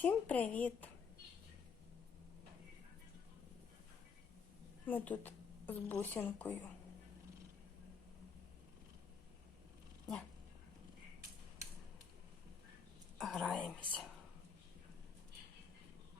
Всім привіт! Ми тут з бусинкою. Ня. Граємося.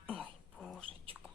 Ой, божечко.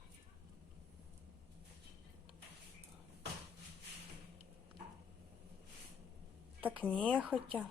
Так нехотя.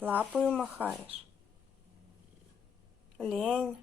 Лапою махаєш. Лень.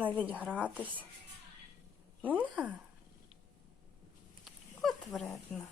Навіть гратись. Ну на. От вредно.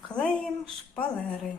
Клеїм шпалери.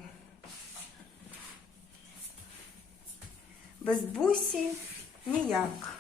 Без бусі ніяк.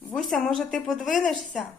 Буся, може ти подвинешся?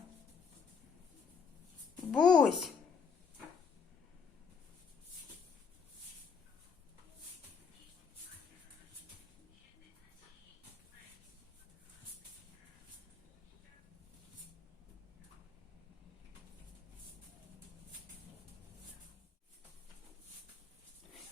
Бусь.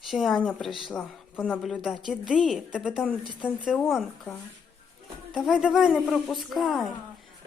Ще Аня прийшла понаблюдати. Іди, в тебе там дистанціонка. Давай, давай, не пропускай.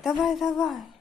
Давай, давай.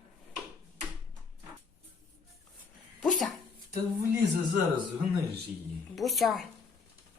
Буся, Та влізе зараз, гониш її. Буся.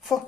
Фу.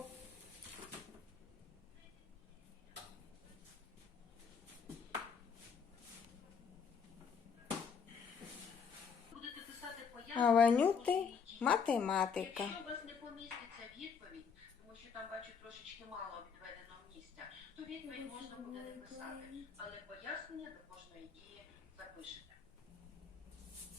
А Ванюти математика. Якщо у вас не поміститься відповідь, тому що там бачу трошечки мало відведеного місця, то відповідь можна буде не писати, але пояснення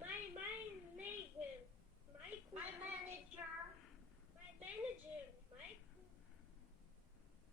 My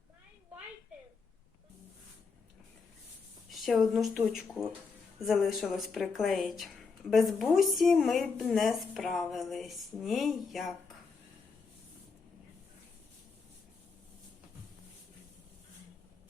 my wife. Ще одну штучку залишилось приклеїть. Без бусі ми б не справились ніяк.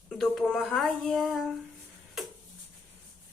Допомагає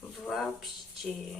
вообще.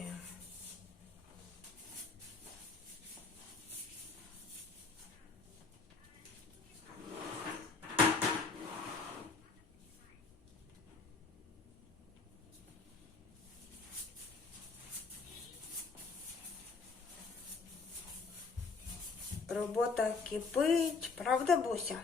Робота кипить, правда, Буся?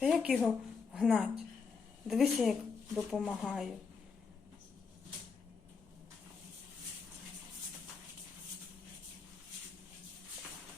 Та як його гнать? Дивися, як допомагаю.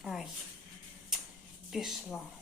Ай, пішла.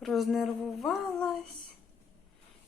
Рознервувалась.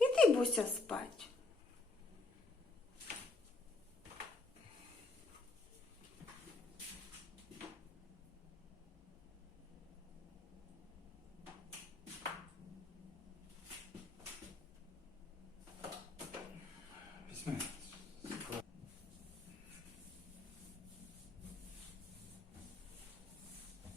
Іди, Буся, спать.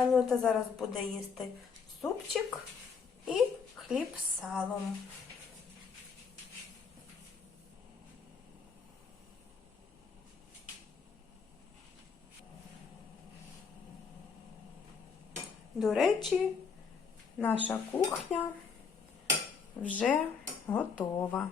Анюта зараз буде їсти супчик і хліб з салом. До речі, наша кухня вже готова.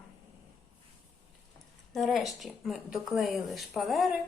Нарешті ми доклеїли шпалери,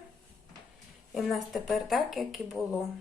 і в нас тепер так, як і було.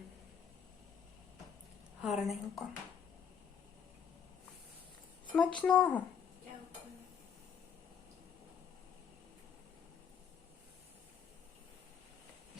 Гарненько. Смачного.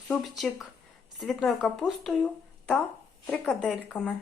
Супчик з цвітною капустою та фрикадельками.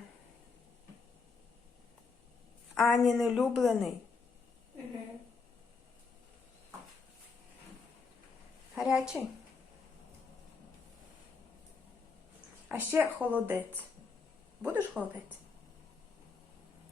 Анін улюблений. Гарячий. А ще холодець. Будеш холодець?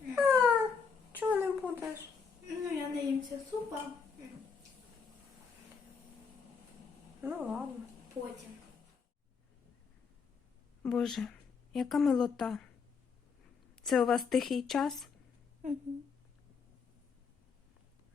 А, чого не будеш? Ну, я наїмся супа. Ну ладно. Потім. Боже, яка милота. Це у вас тихий час?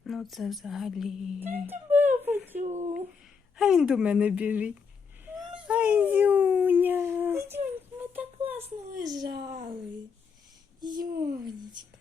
Ну, це взагалі. Хочу. А він до мене біжить. Ай, Зюня. Класно лежали. Юнечка.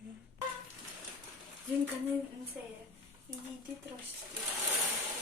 Юнька, не це. Відійди трошечки.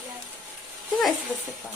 Я... Дивись висипай.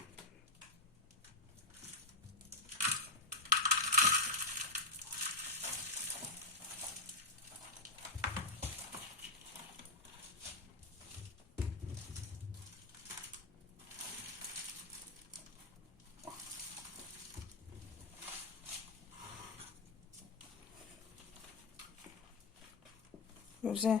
Вже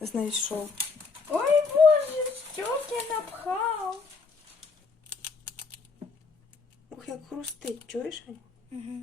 знайшов. Ой, Боже, що ти напхав? Ух, як хрустить, чуєш? Угу.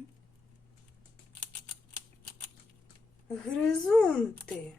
Гризун ти,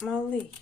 малий.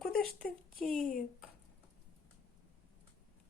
Куди ж ти втік?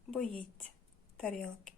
Боїться тарілки.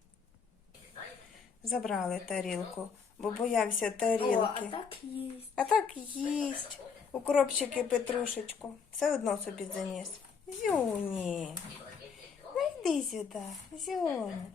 Забрали тарілку, бо боявся О, а тарілки. так їсть. А так їсть. Укропчики петрушечку. Все одно собі заніс. Зюні. Ну йди сюди, Зюня.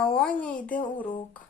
А у йде урок.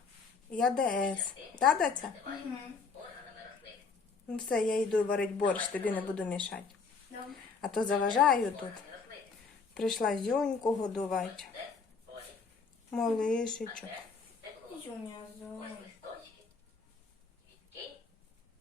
Я ДС. Да, органами. Ну все, я йду варить борщ, тобі не буду мішати. А то заважаю тут. Прийшла зюньку годувати. Малишечок. стебло, Юня, зой. листочки, квітки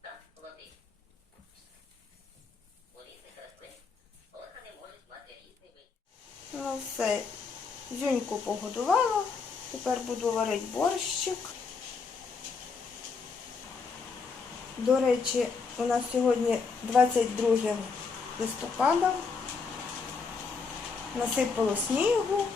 та плоди. У різних рослин органи можуть мати різний вид. Ну все, зюньку погодувала. Тепер буду варити борщик. До речі, у нас сьогодні 22 листопада. Насипало снігу,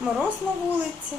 мороз на вулиці.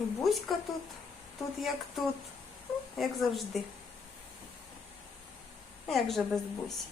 І Буська тут, тут як тут, ну, як завжди. Як же без бусі?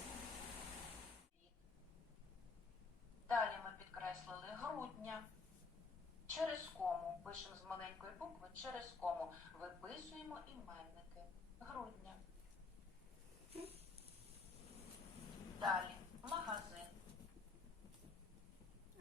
Далі ми підкреслили грудня. Через кому пишемо з маленької букви через кому. Виписуємо іменники. Грудня. Далі магазин.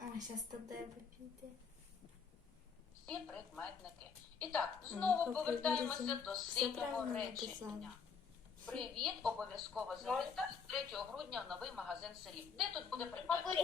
А, зараз до тебе піде. Всі прикметники. І так, знову Ну, повертаємося до синього речення. Привіт, обов'язково завітай 3 грудня в новий магазин сирів. Де тут буде прикметник?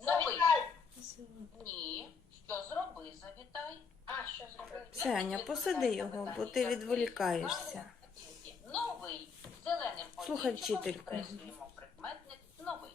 Новий. Ні. Що зроби, завітай. А, що зроби? Все, Аня, посади його, бо ти відволікаєшся. Новий. Зеленим Слухай вчительку. підкреслюємо прикметник. Новий.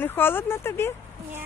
Не холодно тобі? Ні.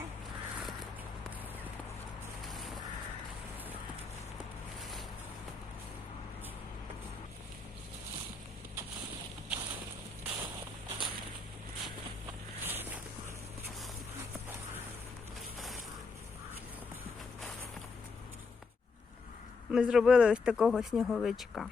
Ми зробили ось такого сніговичка.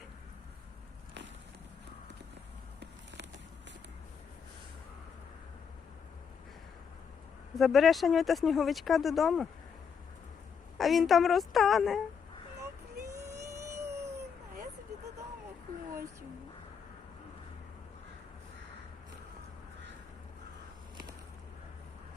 Забереш Анюта сніговичка додому, а він там розтане. Ну блін, а я собі додому хочу.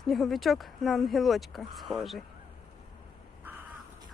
Сніговичок на ангелочка схожий.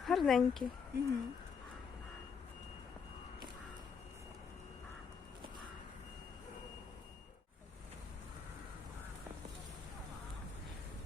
Гарненький. Угу.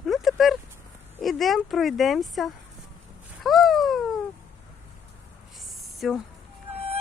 Ну, тепер ідемо, пройдемося. Все.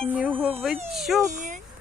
Сніговичок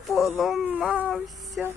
поламався.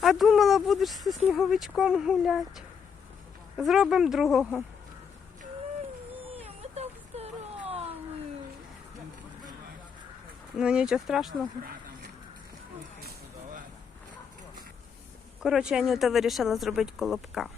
А думала, будеш зі сніговичком гуляти. Зробимо другого. Ну нічого страшного. Коротше, Анюта вирішила зробити колобка.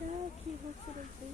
Як його зробити?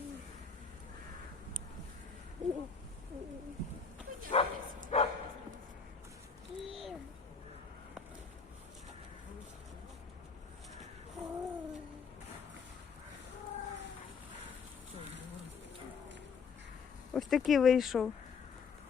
Ось такий вийшов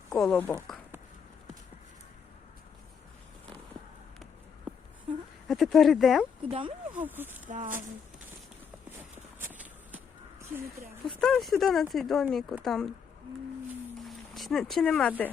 колобок. А тепер йдемо. Куди мені його поставити? Чи не треба? Постав сюди на цей домик, там. Чи, чи нема де?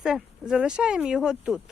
Все, залишаємо його тут.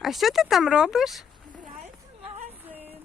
А що ти там робиш? Грається в магазин.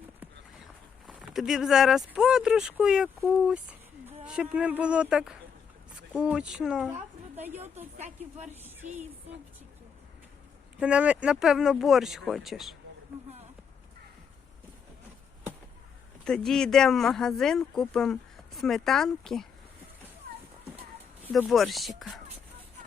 Тобі б зараз подружку якусь, Да. щоб не було так скучно. Да, продає тут всякі борщі і супчики. Ти напевно борщ хочеш. Ага. Тоді йдемо в магазин, купимо сметанки до борщика.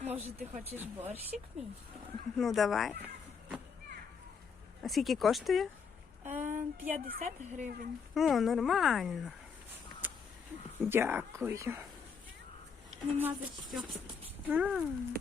Може, ти хочеш борщик мій? Ну давай. А скільки коштує? Е, 50 гривень. О, нормально. Дякую. Нема за що. М.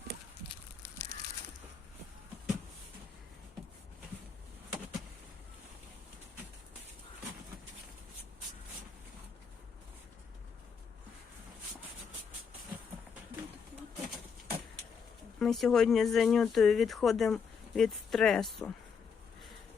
Ми сьогодні з Анютою відходимо від стресу.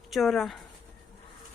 Вчора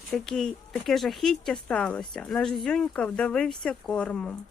такий, таке жахіття сталося. Наш зюнька вдавився кормом.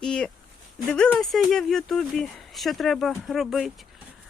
І дивилася я в Ютубі, що треба робити.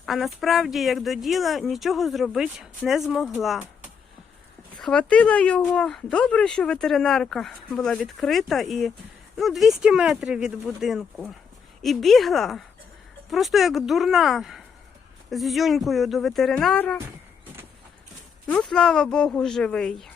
А насправді, як до діла, нічого зробити не змогла. Схватила його. Добре, що ветеринарка була відкрита і ну, 200 метрів від будинку. І бігла просто як дурна з зюнькою до ветеринара. Ну, слава Богу, живий.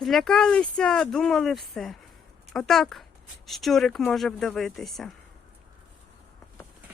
Злякалися, думали все. Отак щурик може вдавитися.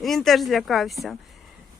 Він теж злякався.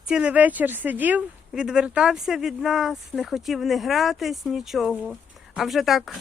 Цілий вечір сидів, відвертався від нас, не хотів не гратись, нічого. А вже так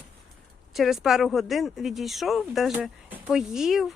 через пару годин відійшов, навіть поїв,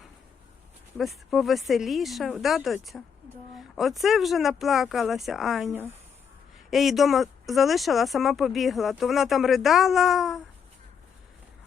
вес- повеселішав, да, доця? Да. Оце вже наплакалася Аня. Я її вдома залишила, сама побігла. То вона там ридала,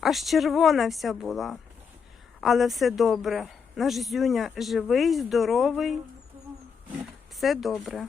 аж червона вся була. Але все добре. Наш зюня живий, здоровий, все добре.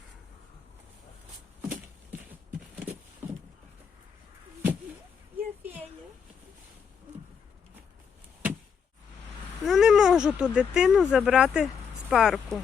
Ну, не можу ту дитину забрати з парку.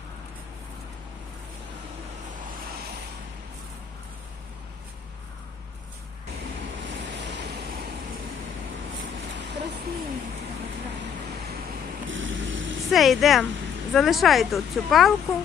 Все, йдемо. Залишаю тут цю палку.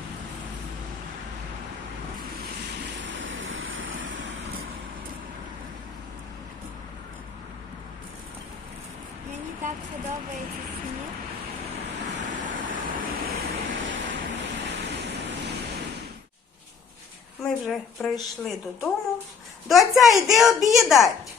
Прийшли додому. Доця, йди обідать.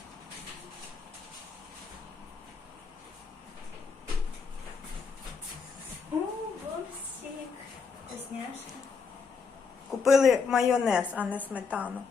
Купили майонез, а не сметану.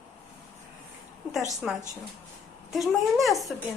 Ну, Теж смачно. Ти ж майонез собі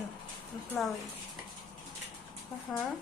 налий. Ага.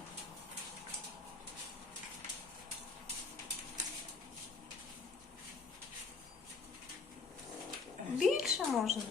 Більше можна.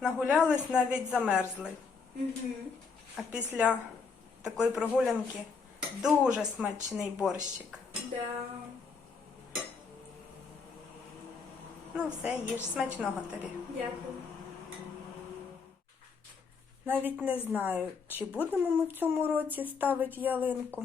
Нагулялись, навіть замерзли. Угу. А після такої прогулянки дуже смачний борщик. Да. Ну, все, їж смачного тобі. Дякую. Навіть не знаю, чи будемо ми в цьому році ставити ялинку.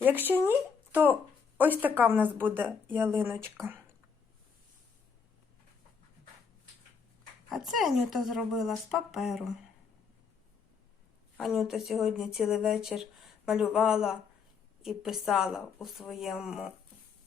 Якщо ні, то ось така в нас буде ялиночка. А це Анюта зробила з паперу. Анюта сьогодні цілий вечір малювала і писала у своєму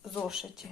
зошиті.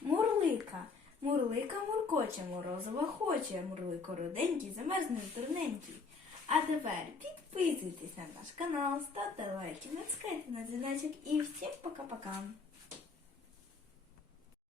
Мурлика. Мурлика муркоче, морозова хоче, мурлико роденький, замерзне дурненький. А тепер підписуйтесь на наш канал, ставте лайки, натискайте на дзвіночок і всім пока-пока.